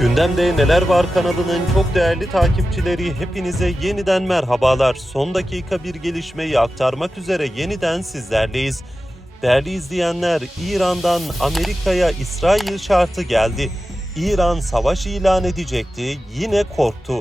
Gündemde Neler Var kanalının çok değerli takipçileri hepinize yeniden merhabalar. Son dakika bir gelişmeyi aktarmak üzere yeniden sizlerleyiz. Değerli izleyenler, İran'dan Amerika'ya İsrail şartı geldi. İran savaş ilan edecekti, yine korktu.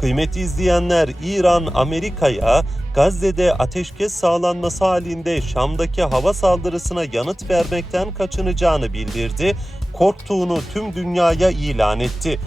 Kıymetli izleyenler, İran Amerika'ya Gazze'de ateşkes sağlanması halinde Şam'daki hava saldırısına yanıt vermekten kaçınacağını bildirdi. Korktuğunu tüm dünyaya ilan etti.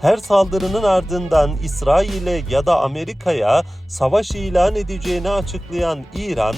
Her saldırının ardından İsrail'e ya da Amerika'ya savaş ilan edeceğini açıklayan İran,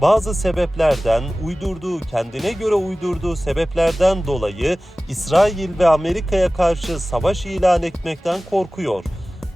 bazı sebeplerden uydurduğu, kendine göre uydurduğu sebeplerden dolayı İsrail ve Amerika'ya karşı savaş ilan etmekten korkuyor.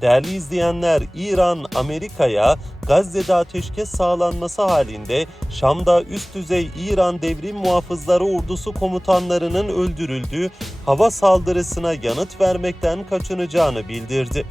Değerli izleyenler, İran Amerika'ya Gazze'de ateşkes sağlanması halinde Şam'da üst düzey İran Devrim Muhafızları Ordusu komutanlarının öldürüldüğü hava saldırısına yanıt vermekten kaçınacağını bildirdi.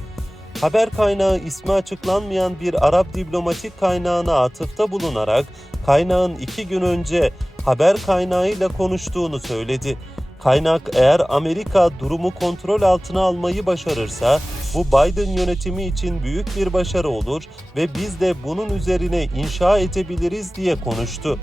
Haber kaynağı ismi açıklanmayan bir Arap diplomatik kaynağına atıfta bulunarak kaynağın iki gün önce haber kaynağıyla konuştuğunu söyledi. Kaynak eğer Amerika durumu kontrol altına almayı başarırsa bu Biden yönetimi için büyük bir başarı olur ve biz de bunun üzerine inşa edebiliriz diye konuştu.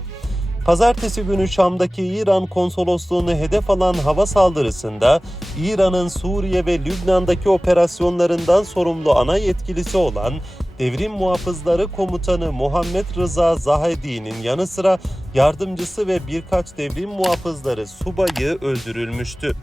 Pazartesi günü Şam'daki İran konsolosluğunu hedef alan hava saldırısında İran'ın Suriye ve Lübnan'daki operasyonlarından sorumlu ana yetkilisi olan Devrim Muhafızları Komutanı Muhammed Rıza Zahedi'nin yanı sıra yardımcısı ve birkaç devrim muhafızları subayı öldürülmüştü.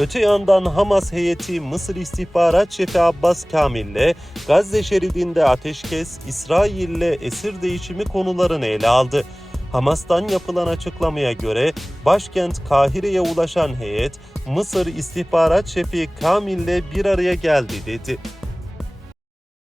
Öte yandan Hamas heyeti Mısır İstihbarat Şefi Abbas Kamil'le Gazze şeridinde ateşkes, İsrail'le esir değişimi konularını ele aldı. Hamas'tan yapılan açıklamaya göre başkent Kahire'ye ulaşan heyet Mısır İstihbarat Şefi Kamil'le bir araya geldi dedi.